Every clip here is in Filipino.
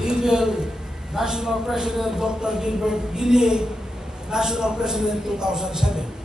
Eagle National President Dr. Gilbert Gili, National President 2007.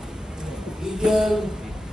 Eagle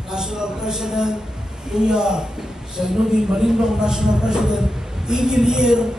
National President Kuya Sainudi Malindong National President Eagle Year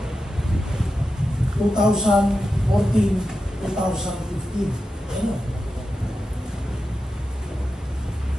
2014-2015. Ano?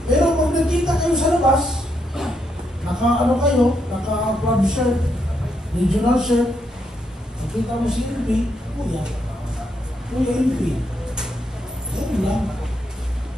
Pero pag nagkita kayo sa labas, naka ano kayo, naka shirt, regional shirt, nakita mo si LP, kuya, kuya LP. Yan lang.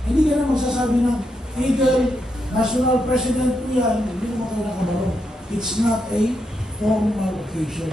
Hindi ka na magsasabi ng Eagle National President kuya, hindi naman kayo nakabalo. It's not a formal occasion.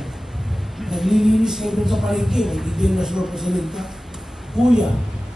Naglilinis kayo dun sa palengke, may Eagle National President ka. Kuya,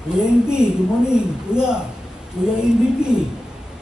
Kuya MP, good morning. Kuya, Kuya MVP,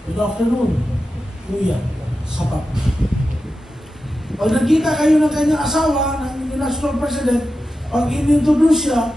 good afternoon. Kuya, sapat. Pag nagkita kayo ng kanyang asawa, ng National President, pag in-introduce siya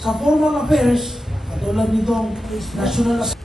sa formal affairs, katulad nitong National As-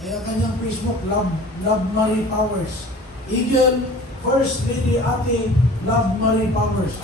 kaya kanyang Facebook, Love, Love Marie Powers. Eagle, First Lady Ate, Love Marie Powers.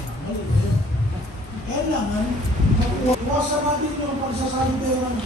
Kailangan, iwasan natin yung pagsasalita ng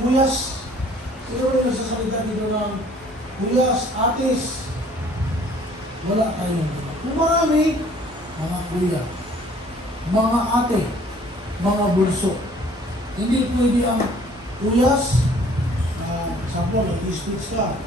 kuyas. Sino rin nagsasalita dito ng kuyas, atis? Wala tayong Kung marami, mga kuya, mga ate, mga bulso. Hindi pwede ang kuyas, uh, sampo, nag-speech ka.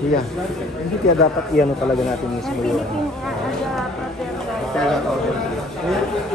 Kuya, hindi kaya dapat iano talaga natin mismo Yung yun. Philippine uh, Aga Protesta.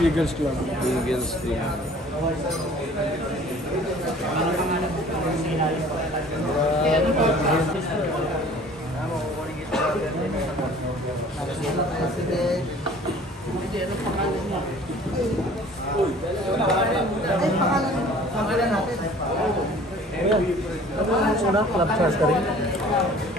Eagles Club. Eagles Club.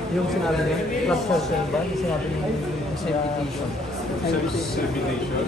Yung sinabi niya, club clustering ba? Sinabi niya, safety issue. Invitation.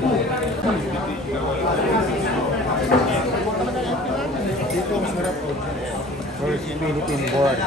Dito mas harap po. First Philippine Board.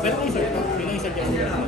Sequence of the program.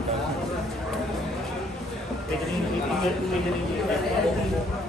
Asa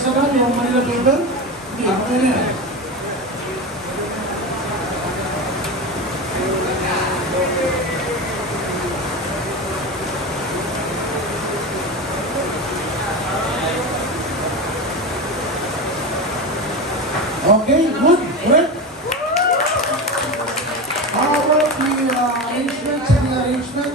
Sekarang yang Manila Global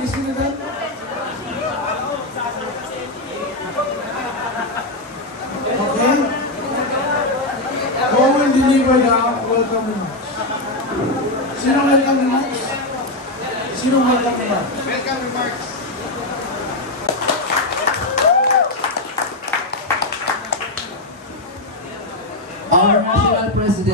Thank you.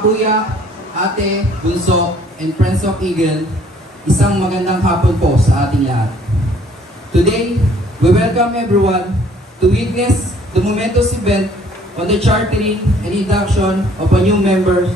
Kuya, ate, bunso, and friends of Eagle, isang magandang hapon po sa ating lahat. Today, we welcome everyone to witness the momentous event on the chartering and induction of a new member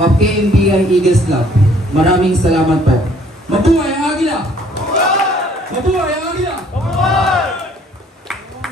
of KMBI Eagles Club. Maraming salamat po. Mabuhay ang Agila! Mabuhay ang Agila!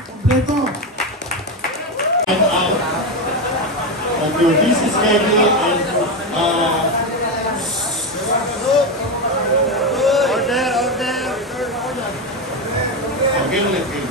Kompleto. Of your busy schedule and uh, order, order. Okay, let's go.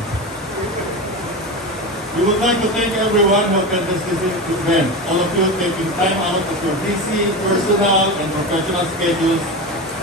We would like to thank everyone who attended this event. All of you taking time out of your busy personal and professional schedules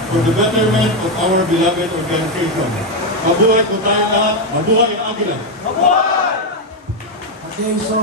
for the betterment of our beloved organization. Mabuhay po tayo lahat. Mabuhay ang Agila. Okay, so,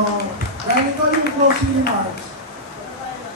dahil ito yung closing remarks,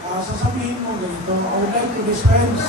ah, sasabihin mo ganito, I would like to dispense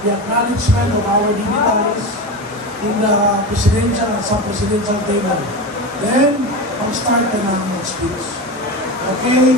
the acknowledgement of our dignitaries in the presidential and sub-presidential table. Then, mag-start ka na speech. Okay,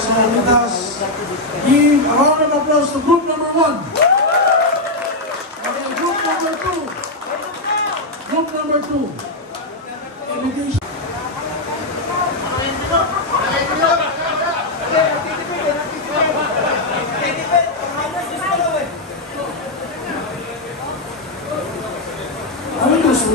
so let us give a round of applause to group number one. Okay, group number two. Group number two.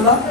Sulat?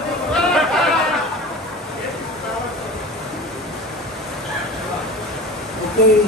Okay.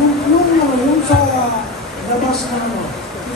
Yung, yung, yung sa labas na ano,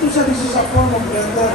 ito sa this is a letter.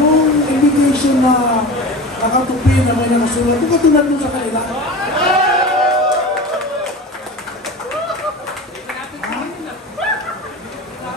Yung invitation na nakatupi na may nakasulat, ito katulad mo sa kanila.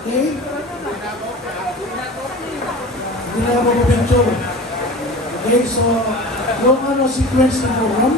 Okay? Hindi na ako picture. Okay, so, yung ano sequence ng program,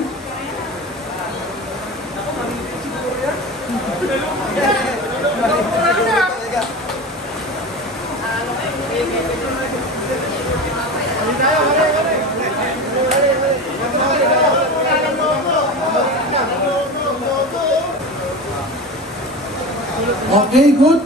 Okay, good.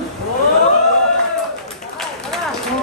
So,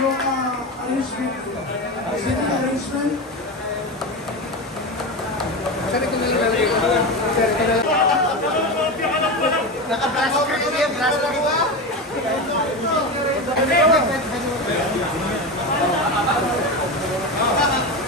yung uh, arrangement, seating arrangement,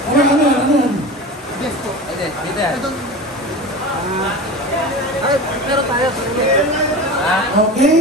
ano, ano, ano, ano? Ay, pero tayo sa ulo. Okay?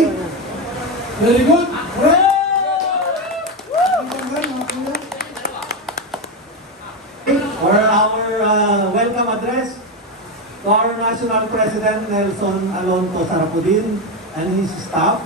Very good. For our uh, welcome address to our National President Nelson Alonto Sarapudin and his staff,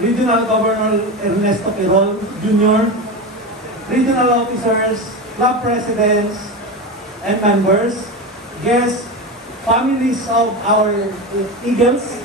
Regional Governor Ernesto Quirol Jr., regional officers, club presidents, and members, guests, families of our Eagles,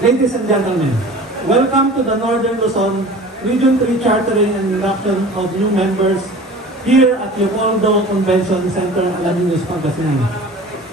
ladies and gentlemen, welcome to the Northern Luzon Region 3 Chartering and Induction of new members here at Leopoldo Convention Center, Alaminos, Pangasinan.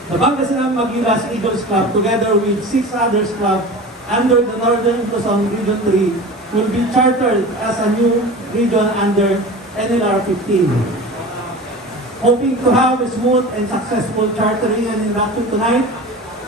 The Pangasinan Magilas Eagles Club, together with six others clubs under the Northern Luzon Region 3, will be chartered as a new region under NLR 15. Hoping to have a smooth and successful chartering and induction tonight.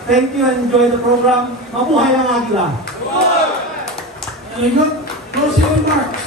Thank you and enjoy the program. Mabuhay ang Agila! Very good. Closing remarks.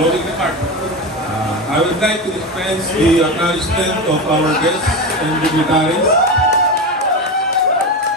Loading the cart. Uh, I would like to dispense the acknowledgement of our guests and dignitaries.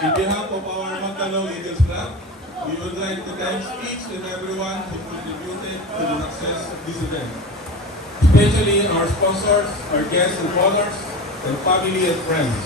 In behalf of our Magdalo Eagles Club, we would like to thank each and everyone who contributed to the success of this event. Especially our sponsors, our guests and donors, and family and friends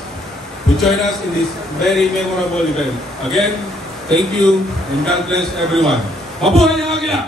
who join us in this very memorable event. Again, thank you and God bless everyone. Mabuhay ang Agila!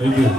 Thank you.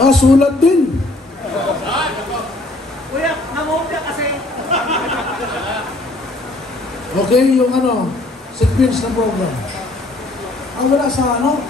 Ah, sulat Okay, yung ano, sequence na program. Ang wala sa ano,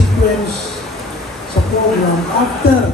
sequence sa program after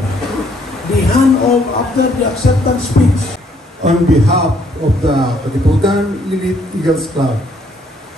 the hand-off, after the acceptance speech. on behalf of the Katipunan Elite Eagles Club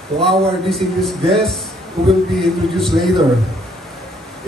to our distinguished guests who will be introduced later.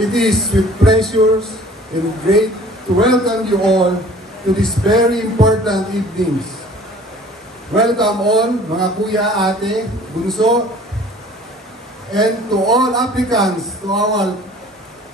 It is with pleasures and great to welcome you all to this very important evenings. Welcome all, mga kuya, ate, bunso, and to all applicants to our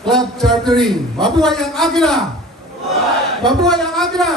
club chartering. Mabuhay ang Agila! Mabuhay ang Agila!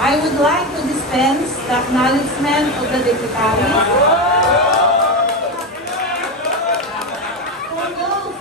I would like to dispense the acknowledgement of the dignitaries. For those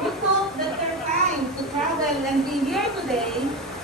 who took the their time to travel and be here today,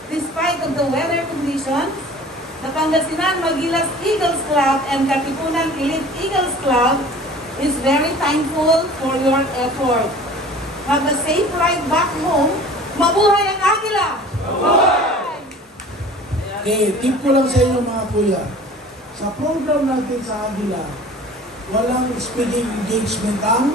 despite of the weather conditions, the Pangasinan Magilas Eagles Club and Katipunan Elite Eagles Club is very thankful for your effort. Have a safe ride back home. Mabuhay ang Agila! Okay, tip ko lang sa inyo mga kuya. Sa program natin sa Agila, walang speaking engagement ang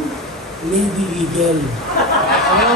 Lady Eagle. So,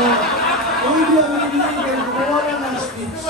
kung hindi ang Lady Eagle, gumawa ng speech.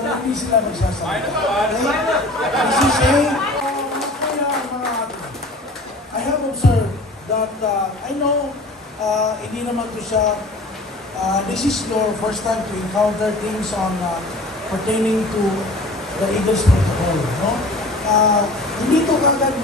Hindi sila magsasabi. Okay? This is a, uh, mga kuya, mga I have observed that, uh, I know, uh, hindi naman to siya, uh, this is your first time to encounter things on uh, pertaining to the Eagles protocol, no? Uh, hindi to kagad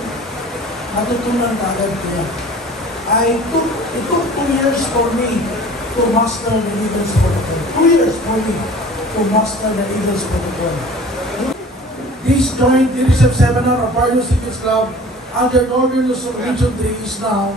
natutunan kagad kaya. I took, it took two years for me to master the Eagles protocol. Two years for me to master the Eagles protocol. This joint leadership seminar of Barrios Eagles Club under Northern Luzon Region 3 is now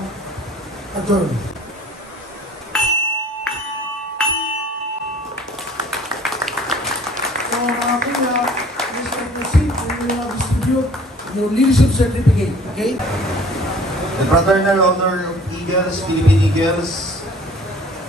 adjourned. So, please take your seat and we your leadership certificate, okay? The Fraternal Order of Eagles, Philippine Eagles,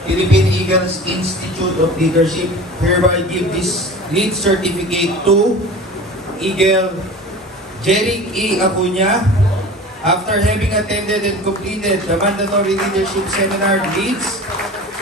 Philippine Eagles Institute of Leadership hereby give this lead certificate to Eagle Jeric E. Acuña after having attended and completed the mandatory leadership seminar leads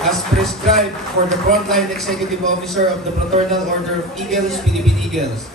as prescribed for the frontline executive officer of the Fraternal Order of Eagles, Philippine Eagles.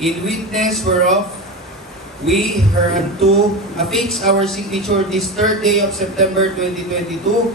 In witness whereof, we hereunto affix our signature this third day of September 2022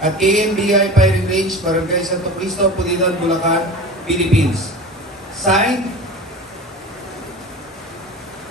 at KMBI Firing Range, Barangay Santo Cristo, Pulilan, Bulacan, Philippines. Signed,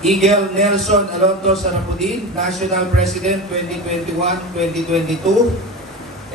Eagle Nelson Alonto Sarapudin, National President 2021-2022.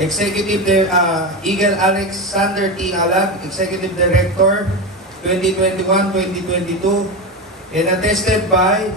Executive uh, Eagle Alexander T. Alag, Executive Director 2021-2022. And attested by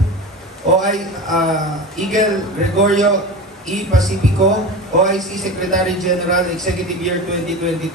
OI uh, Eagle Gregorio E. Pacifico, OIC Secretary General, Executive Year 2022.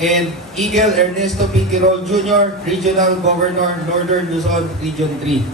And Eagle Ernesto P. Jr., Regional Governor, Northern Luzon, Region 3.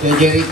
Kuya Jerry.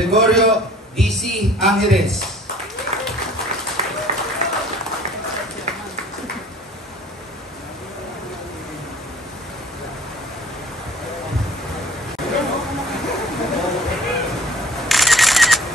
Gregorio D.C. Angeles.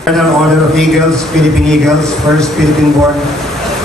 Fraternal Order of Eagles, Philippine Eagles, First Philippine-born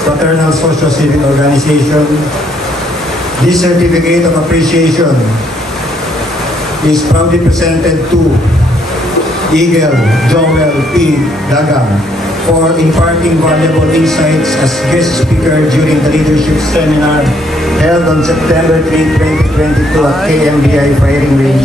fraternal Social Civic organization. This certificate of appreciation is proudly presented to Eagle Joel P. Daga for imparting valuable insights as guest speaker during the leadership seminar held on September 3, 2022 at KMBI Firing Range,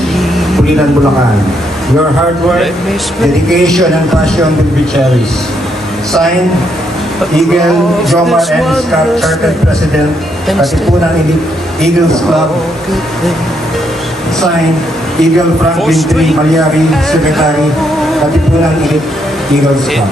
Pulilan, Bulacan. Your hard work, dedication, and passion will be cherished. Signed, Eagle drummer and Scott Chartered President, Katipunan Eagles Club. Signed, Eagle Franklin T. Malyari, Secretary, Katipunan Eagles Club.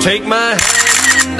Take my hand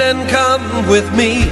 and come with me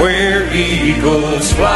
where eagles fly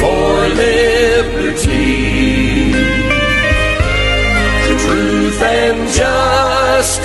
for liberty. Truth and justice,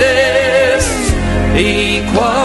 equality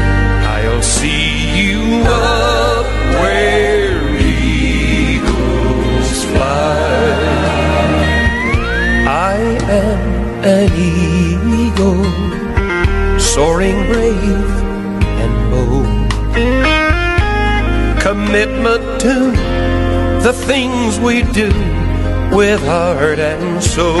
with heart and soul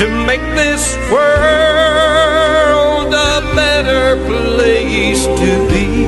to make this world a better place to be.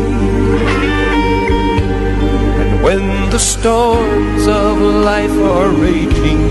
And when the storms of life are raging,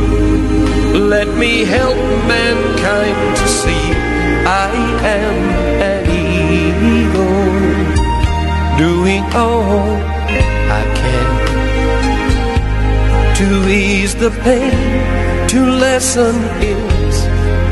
let me help mankind to see I am an eagle doing all I can to ease the pain, to lessen ills,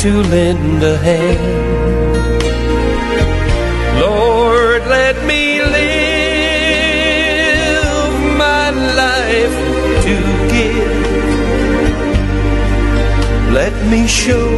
to lend a hand. Lord, let me live my life to give. Let me show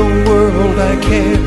the world I care.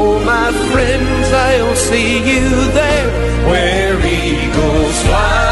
Oh, my friends, I'll see you there where eagles fly